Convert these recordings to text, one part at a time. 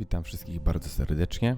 Witam wszystkich bardzo serdecznie.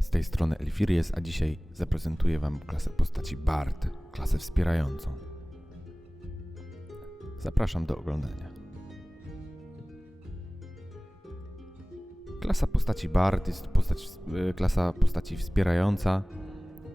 Z tej strony Elfiries, a dzisiaj zaprezentuję Wam klasę postaci Bard, klasę wspierającą. Zapraszam do oglądania. Klasa postaci Bard jest postać, y, klasa postaci wspierająca.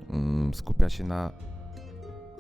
Mm, Skupia się na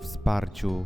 wsparciu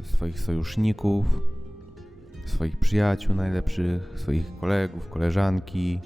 y, swoich sojuszników, swoich przyjaciół najlepszych, swoich kolegów, koleżanki.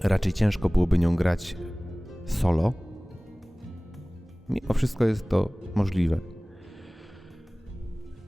Raczej ciężko byłoby nią grać solo. Mimo wszystko jest to możliwe.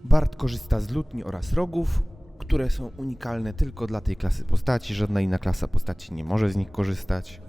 Bart korzysta z lutni oraz rogów, które są unikalne tylko dla tej klasy postaci. Żadna inna klasa postaci nie może z nich korzystać.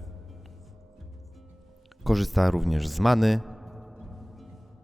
Korzysta również z many.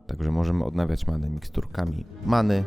Także możemy odnawiać manę miksturkami many.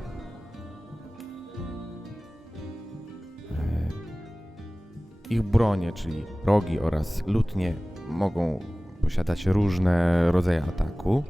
Ich bronie, czyli rogi oraz lutnie, mogą posiadać różne rodzaje ataku.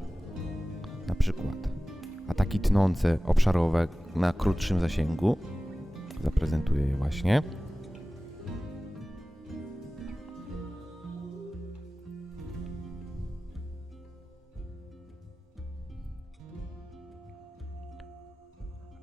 Na przykład ataki tnące, obszarowe na krótszym zasięgu. Zaprezentuję je właśnie.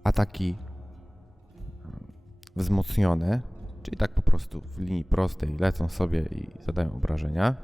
Ataki wzmocnione, prostu w linii prostej lecą sobie i zadają obrażenia.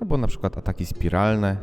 Albo na przykład ataki spiralne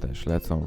też lecą,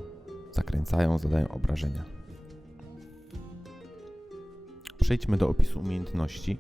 zakręcają, zadają obrażenia. Przejdźmy do opisu umiejętności.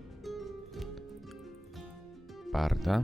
Barda.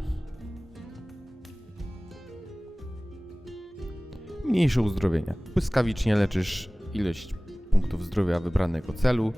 Mniejsze uzdrowienia. Błyskawicznie leczysz ilość punktów zdrowia wybranego celu,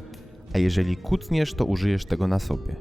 a jeżeli kucniesz, to użyjesz tego na sobie.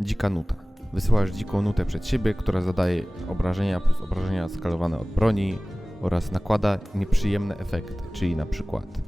Dzika nuta. Wysyłasz dziką nutę przed siebie, która zadaje obrażenia plus obrażenia skalowane od broni oraz nakłada nieprzyjemne efekty, czyli na przykład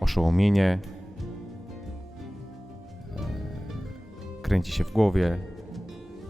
oszołomienie, e, kręci się w głowie,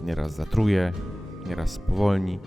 nieraz zatruje, nieraz spowolni.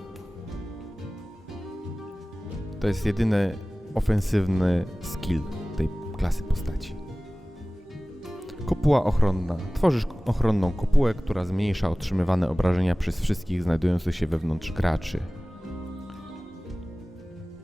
To jest jedyny ofensywny skill tej klasy postaci. Kopuła ochronna. Tworzysz ochronną kopułę, która zmniejsza otrzymywane obrażenia przez wszystkich znajdujących się wewnątrz graczy.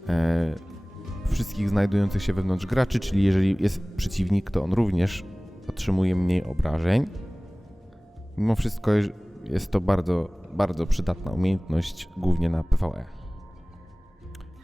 E, wszystkich znajdujących się wewnątrz graczy, czyli jeżeli jest przeciwnik, to on również otrzymuje mniej obrażeń. Mimo wszystko jest to bardzo, bardzo przydatna umiejętność, głównie na PvE.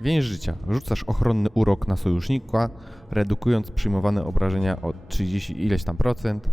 Więź życia. Rzucasz ochronny urok na sojusznika, redukując przyjmowane obrażenia o 30 ileś tam procent.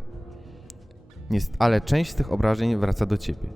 Ale część z tych obrażeń wraca do ciebie.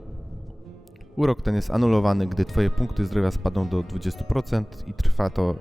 Urok ten jest anulowany, gdy twoje punkty zdrowia spadną do 20% i trwa to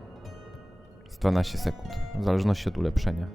z 12 sekund, w zależności od ulepszenia.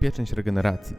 Pieczęć regeneracji.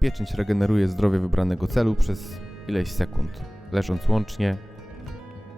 Pieczęć regeneruje zdrowie wybranego celu przez ileś sekund, leżąc łącznie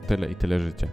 tyle i tyle życia.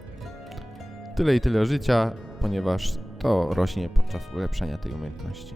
Tyle i tyle życia, ponieważ to rośnie podczas ulepszenia tej umiejętności.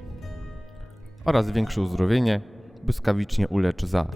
Oraz większe uzdrowienie błyskawicznie ulecz za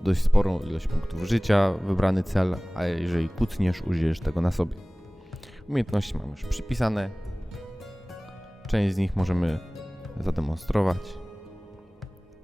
dość sporą ilość punktów życia wybrany cel, a jeżeli kucniesz, użyjesz tego na sobie. Umiejętności mamy już przypisane. Część z nich możemy zademonstrować.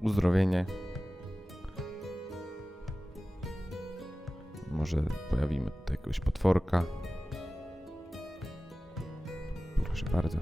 Uzdrowienie. Może pojawimy tutaj jakiegoś potworka. Proszę bardzo.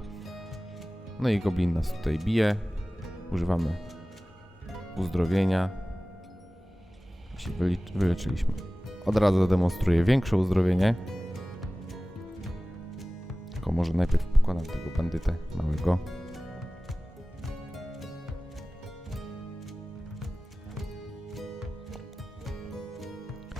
No i goblin nas tutaj bije. Używamy uzdrowienia. I się wyleczyliśmy. Od razu zademonstruję większe uzdrowienie. Tylko może najpierw pokonam tego bandytę małego.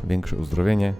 Większe uzdrowienie.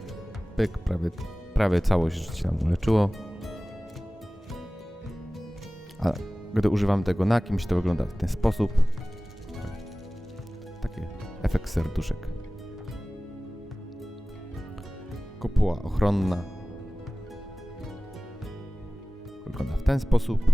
Pyk, prawie, prawie całość życia nam uleczyło. A gdy używam tego na kimś, to wygląda w ten sposób. Taki efekt serduszek. Kopuła ochronna. Wygląda w ten sposób.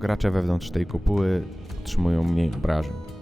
Gracze wewnątrz tej kopuły otrzymują mniej obrażeń.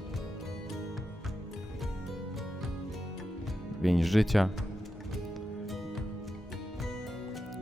Więź życia.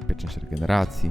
Pieczęć regeneracji.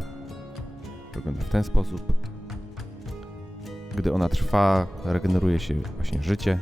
wygląda w ten sposób. Gdy ona trwa, regeneruje się właśnie życie.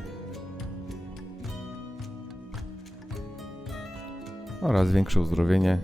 Oraz większe uzdrowienie,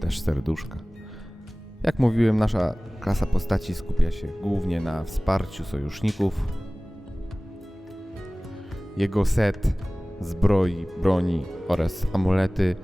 też serduszka. Jak mówiłem, nasza klasa postaci skupia się głównie na wsparciu sojuszników. Jego set zbroi, broni oraz amulety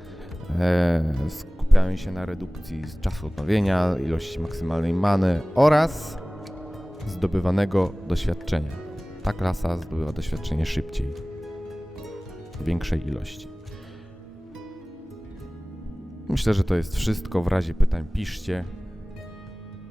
e, skupiają się na redukcji czasu odnowienia, ilości maksymalnej many oraz zdobywanego doświadczenia. Ta klasa zdobywa doświadczenie szybciej, w większej ilości. Myślę, że to jest wszystko. W razie pytań piszcie.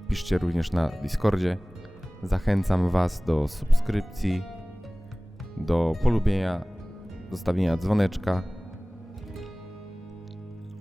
Piszcie również na Discordzie. Zachęcam Was do subskrypcji, do polubienia, zostawienia dzwoneczka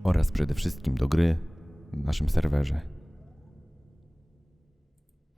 oraz przede wszystkim do gry na naszym serwerze.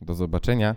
Do zobaczenia.